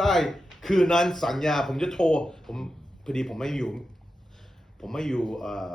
ได้คืนนั้นสัญญาผมจะโทร ผมพอดีผมไม่อยู่ ผมไม่อยู่เอ่อ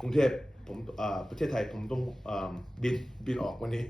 กรุงเทพผมเอ่อประเทศไทยผมต้องเอ่อบินบินออกวันนี้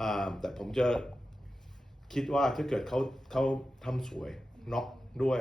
อ่าแต่ผมจะคิดว่าถ้าเกิดเขาเขาทำสวยน็อกด้วย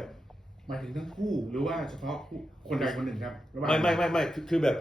หมายถึงทั้งคู่หรือว่าเฉพาะคู่คนใดคนหนึ่งครับระหว่างไม่ไม่ไม่ไม่คือคือแบบ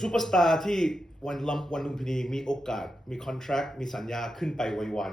ซูเปอร์สตาร์ที่วันลำวันลุมพินีมีโอกาสมีคอนแท c t มีสัญญาขึ้นไปไววัน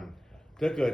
ถ้าเกิด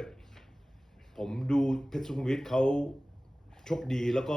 ผมดูเพชรสุขุมวิทเขาโชคดีแล้วก็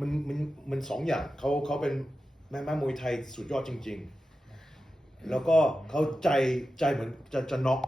มันมันมันสองอย่างเขาเขาเป็นแม่แม่มวยไทยสุดยอดจริง ๆ แล้วก็เขาใจใจเหมือนจะจะน็อก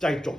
ใจจบ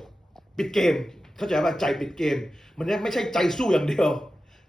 ปิดเกม เข้าใจป่ะใจปิดเกม มันไม่ใช่ใจสู้อย่างเดียว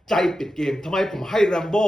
ใจปิดเกมทำไมผมให้แรมโบ้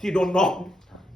ที่โดนน็อก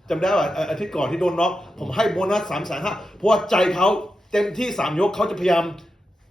จำได้ป่ะเอ่ออาทิตย์ก่อนที่โดนน็อกผมให้โบนัสสามแสนห้าเพราะว่าใจเขาเต็มที่สามยกเขาจะพยายาม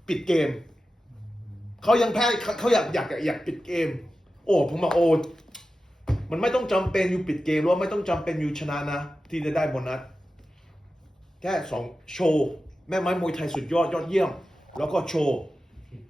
ปิดเกม เขายังแพ้เขาเขาอยากอยากอยากปิดเกม โอ้ผมบอกโอ้มันไม่ต้องจำเป็นอยู่ปิดเกมหรือว่าไม่ต้องจำเป็นอยู่ชนะนะ ที่จะได้โบนัสแค่สองโชว์แม่ไม้มวยไทยสุดยอดยอดเยี่ยม แล้วก็โชว์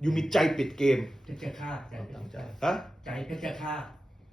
อยู่มีใจปิดเกมเพชรฆาตใจเป็นใจฮะใจเพชรฆาต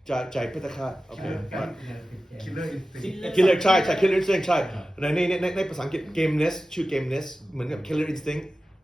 ใจใจเพชรฆาตโอเคใจเพชรฆาตคิลเลอร์อินสติ้งคิลเลอร์ใช่ใช่คิลเลอร์อินสติ้งใช่ในในในในภาษาอังกฤษเกมเนสชื่อเกมเนสเหมือนกับคิลเลอร์อินสติ้ง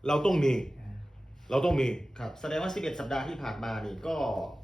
เราต้องมี เราต้องมีครับแสดงว่า 11 สัปดาห์ที่ผ่านมานี่ก็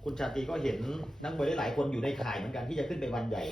คุณชาตรีก็เห็นนักมวยหลายๆคนอยู่ในข่ายเหมือนกันที่จะขึ้นไปวันใหญ่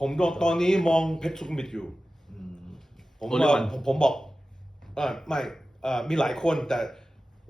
ผมโดนตอนนี้มองเพชรสุขุมวิทอยู่ อืมผม Only ว่า one ผมผมบอกเออไม่เอ่อมีหลายคนแต่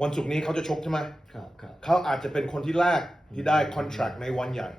วันศุกร์นี้เขาจะชกใช่ไหมครับครับเขาอาจจะเป็นคนที่แรกที่ได้คอนแท c t ในวันใหญ่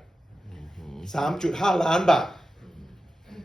3.5 ล้านบาท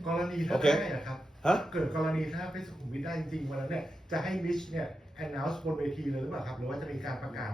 กรณีถ้าโอเคได้นะครับ ฮะ เกิดกรณีถ้าเพชรสุขุมวิทได้จริงๆวันนั้นเนี่ยจะให้มิชเนี่ย announce บนเวทีเลยหรือเปล่าครับ หรือว่าจะมีการประกาศ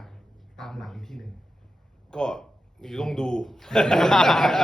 ตามหลังอีกทีหนึ่ง ก็อยู่ต้องดู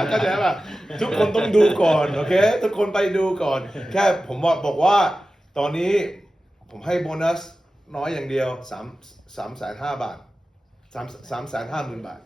เข้าใจป่ะทุกคนต้องดูก่อนโอเค ทุกคนไปดูก่อน แค่ผมว่าบอกว่าตอนนี้ผมให้โบนัสน้อยอย่างเดียว3 3แสนห้าบาท3 3แสนห้าหมื่นบาท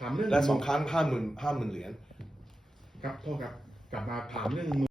ถามเรื่องและสองครั้งห้าหมื่นห้าหมื่นเหรียญ ครับโทษครับ กลับมาถามเรื่อง